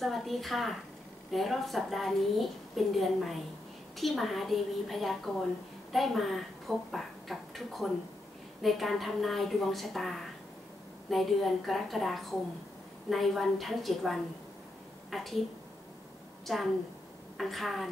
สวัสดีค่ะ ในรอบสัปดาห์นี้เป็นเดือนใหม่ ที่มหาเดวีพยากรณ์ได้มาพบปะกับทุกคน ในการทำนายดวงชะตา ในเดือนกรกฎาคม ในวันทั้ง 7 วัน อาทิตย์ จันทร์ อังคาร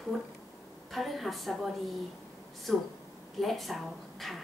พุธพฤหัสบดี ศุกร์และเสาร์ค่ะ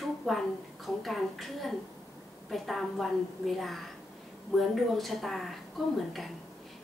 ทุกๆวันของการเคลื่อนไปตามวันเวลา เหมือนดวงชะตาก็เหมือนกัน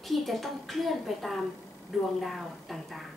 ที่จะต้องเคลื่อนไปตามดวงดาวต่าง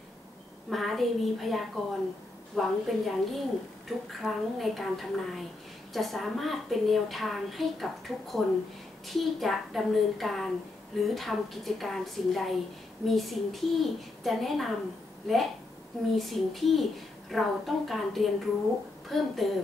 ๆ มหาเดวีพยากรณ์หวังเป็นอย่างยิ่งทุกครั้งในการทำนาย จะสามารถเป็นแนวทางให้กับทุกคนที่จะดำเนินการหรือทำกิจการสิ่งใด มีสิ่งที่จะแนะนำและมีสิ่งที่เราต้องการเรียนรู้เพิ่มเติม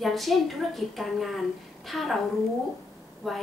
อย่างเช่นธุรกิจการงาน ถ้าเรารู้ไว้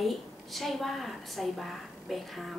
ใช่ว่าไซบาแบกหาม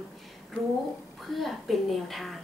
รู้เพื่อเป็นแนวทาง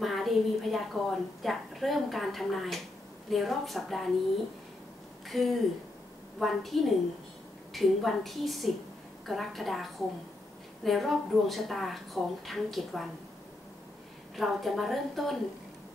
มหาเดวีพยากรณ์จะเริ่มการทำนายในรอบสัปดาห์นี้ คือวันที่ 1 ถึงวันที่ 10 กรกฎาคม ในรอบดวงชะตาของทั้งเจ็ดวัน เราจะมาเริ่มต้น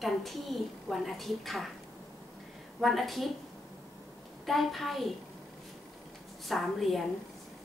กันที่วันอาทิตย์ค่ะ วันอาทิตย์ ได้ไพ่สามเหรียญ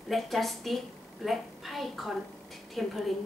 และ justice และไพ่ contemporary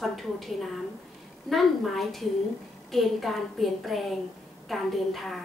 control เทน้ำนั่นหมายถึงเกณฑ์การเปลี่ยนแปลงการเดินทาง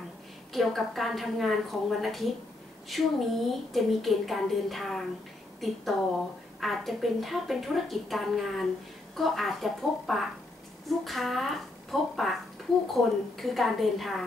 เกี่ยวกับการทำงานของวันอาทิตย์ ช่วงนี้จะมีเกณฑ์การเดินทาง ติดต่ออาจจะเป็นถ้าเป็นธุรกิจการงาน ก็อาจจะพบปะ ลูกค้า พบปะผู้คนคือการเดินทาง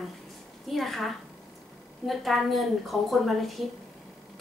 นี่นะคะ เงินการเงินของคนวันอาทิตย์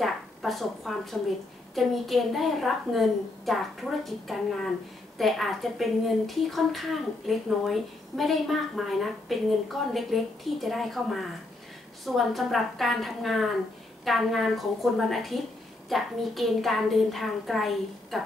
จะประสบความสำเร็จ จะมีเกณฑ์ได้รับเงินจากธุรกิจการงาน แต่อาจจะเป็นเงินที่ค่อนข้างเล็กน้อย ไม่ได้มากมายนะเป็นเงินก้อนเล็กๆ ที่จะได้เข้ามา ส่วนสำหรับการทำงาน การงานของคนวันอาทิตย์ จะมีเกณฑ์การเดินทางไกลกับ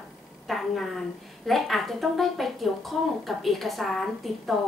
การงาน และอาจจะต้องได้ไปเกี่ยวข้องกับเอกสารติดต่อ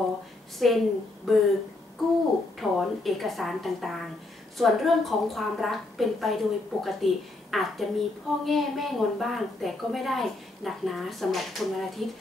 เซ็น เบิก กู้ ถอนเอกสารต่างๆ ส่วนเรื่องของความรักเป็นไปโดยปกติ อาจจะมีพ่อแง่แม่งอนบ้าง แต่ก็ไม่ได้หนักหนาสำหรับคนวันอาทิตย์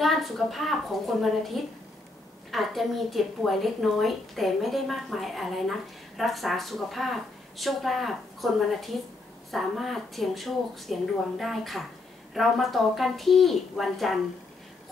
ด้านสุขภาพของคนวันอาทิตย์ อาจจะมีเจ็บป่วยเล็กน้อย แต่ไม่ได้มากมายอะไรนะรักษาสุขภาพ โชคลาภคนวันอาทิตย์ สามารถเสี่ยงโชคเสี่ยงดวงได้ค่ะ เรามาต่อกันที่วันจันทร์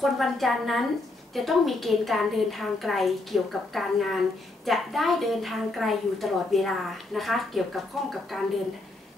คนวันจันทร์นั้น จะต้องมีเกณฑ์การเดินทางไกลเกี่ยวกับการงาน จะได้เดินทางไกลอยู่ตลอดเวลานะคะ เกี่ยวกับข้องกับการเดิน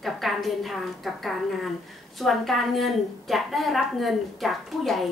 กับการเดินทางกับการงาน ส่วนการเงินจะได้รับเงินจากผู้ใหญ่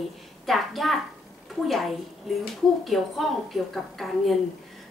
จากญาติผู้ใหญ่หรือผู้เกี่ยวข้องเกี่ยวกับการเงิน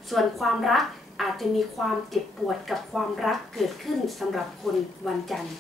ส่วนความรักอาจจะมีความเจ็บปวดกับความรักเกิดขึ้นสำหรับคนวันจันทร์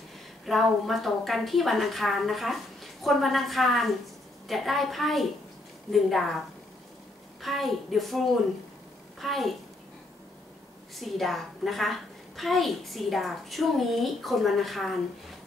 เรามาต่อกันที่วันอังคารนะคะ คนวันอังคารจะได้ไพ่ หนึ่งดาบ ไพ่เดอะฟูนไพ่สี่ดาบนะคะไพ่สี่ดาบช่วงนี้คนวันอังคาร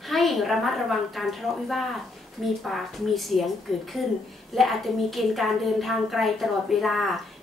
ให้ระมัดระวังการทะเลาะวิวาท มีปากมีเสียงเกิดขึ้น และอาจจะมีเกณฑ์การเดินทางไกลตลอดเวลา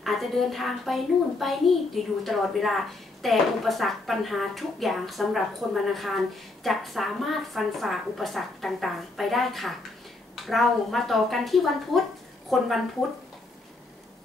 อาจจะเดินทางไปนู่นไปนี่อยู่ตลอดเวลา แต่อุปสรรคปัญหาทุกอย่างสำหรับคนวันอังคาร จะสามารถฟันฝ่าอุปสรรคต่างๆ ไปได้ค่ะ เรามาต่อกันที่วันพุธ คนวันพุธ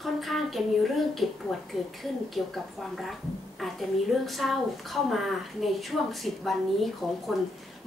ค่อนข้างจะมีเรื่องเก็บปวดเกิดขึ้นเกี่ยวกับความรัก อาจจะมีเรื่องเศร้าเข้ามาในช่วง10วันนี้ของคน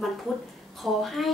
วันพุธขอให้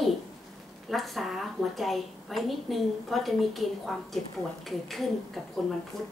รักษาหัวใจไว้นิดนึง เพราะจะมีเกณฑ์ความเจ็บปวดเกิดขึ้นกับคนวันพุธ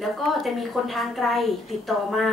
แล้วก็จะมีคนทางไกลติดต่อมา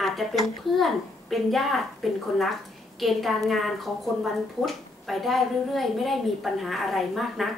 อาจจะเป็นเพื่อนเป็นญาติเป็นคนรัก เกณฑ์การงานของคนวันพุธไปได้เรื่อยๆ ไม่ได้มีปัญหาอะไรมากนัก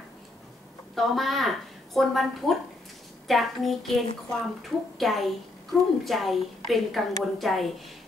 ต่อมา คนวันพุธจะมีเกณฑ์ความทุกข์ใจกลุ้มใจเป็นกังวลใจ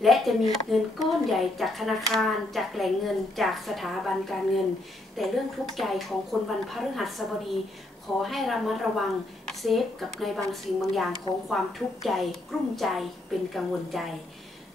และจะมีเงินก้อนใหญ่จากธนาคาร จากแหล่งเงินจากสถาบันการเงิน แต่เรื่องทุกข์ใจของคนวันพฤหัสบดี ขอให้ระมัดระวังเซฟกับในบางสิ่งบางอย่างของความทุกข์ใจกลุ้มใจเป็นกังวลใจ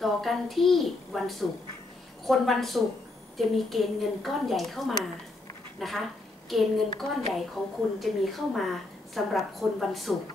ต่อกันที่วันศุกร์คนวันศุกร์จะมีเกณฑ์เงินก้อนใหญ่เข้ามานะคะ เกณฑ์เงินก้อนใหญ่ของคุณจะมีเข้ามา สำหรับคนวันศุกร์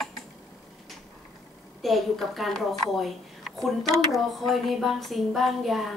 แต่อยู่กับการรอคอย คุณต้องรอคอยในบางสิ่งบางอย่าง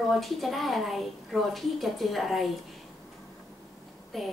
รอที่จะได้อะไร รอที่จะเจออะไร แต่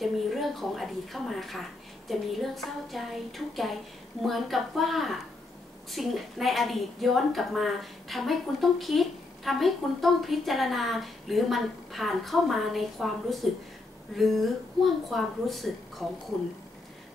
จะมีเรื่องของอดีตเข้ามาค่ะ จะมีเรื่องเศร้าใจทุกข์ใจ เหมือนกับว่าสิ่งในอดีตย้อนกลับมาทำให้คุณต้องคิดทำให้คุณต้องพิจารณา หรือมันผ่านเข้ามาในความรู้สึก หรือห่วงความรู้สึกของคุณ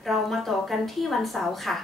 เรามาต่อกันที่วันเสาร์ค่ะ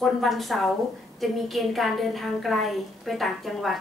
คนวันเสาร์จะมีเกณฑ์การเดินทางไกลไปต่างจังหวัด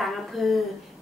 ต่างอำเภอ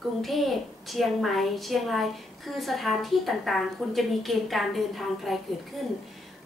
กรุงเทพ เชียงใหม่ เชียงราย คือสถานที่ต่างๆ คุณจะมีเกณฑ์การเดินทางไกลเกิดขึ้น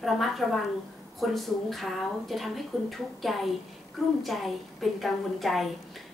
ระมัดระวังคนสูงขาวจะทำให้คุณทุกข์ใจ กลุ้มใจ เป็นกังวลใจ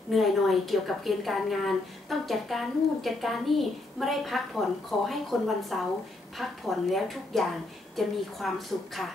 เหนื่อยหน่อยเกี่ยวกับเกณฑ์การงาน ต้องจัดการนู่นจัดการนี่ไม่ได้พักผ่อนขอให้คนวันเสาร์พักผ่อนแล้วทุกอย่างจะมีความสุขค่ะ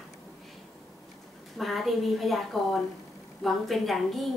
มหาเดวีพยากรณ์ หวังเป็นอย่างยิ่ง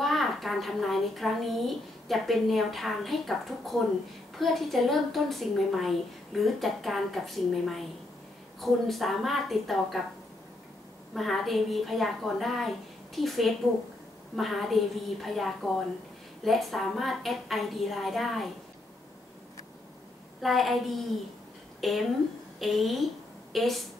ว่าการทำนายในครั้งนี้จะเป็นแนวทางให้กับทุกคนเพื่อที่จะเริ่มต้นสิ่งใหม่ๆ หรือจัดการกับสิ่งใหม่ๆ คุณสามารถติดต่อกับมหาเดวีพยากรณ์ได้ที่ Facebook มหาเดวีพยากรณ์ และสามารถแอด ID ไลน์ได้ไลน์ ID M A S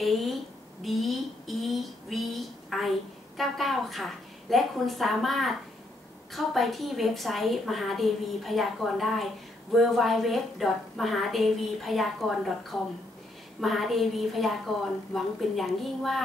A D E V I 99 ค่ะ และคุณสามารถเข้าไปที่เว็บไซต์มหาเดวีพยากรณ์ได้ w w w มหาเดวีพยากรณ์ .com มหาเดวีพยากรณ์หวังเป็นอย่างยิ่งว่า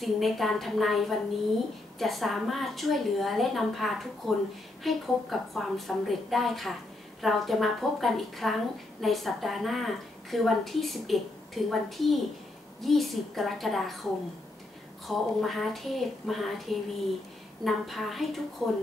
สิ่งในการทำนายวันนี้จะสามารถช่วยเหลือและนำพาทุกคนให้พบกับความสำเร็จได้ค่ะ เราจะมาพบกันอีกครั้งในสัปดาห์หน้า คือวันที่ 11 ถึงวันที่ 20 กรกฎาคม ขอองค์มหาเทพ มหาเทวีนำพาให้ทุกคน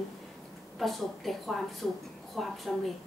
ประสบแต่ความสุขความสำเร็จ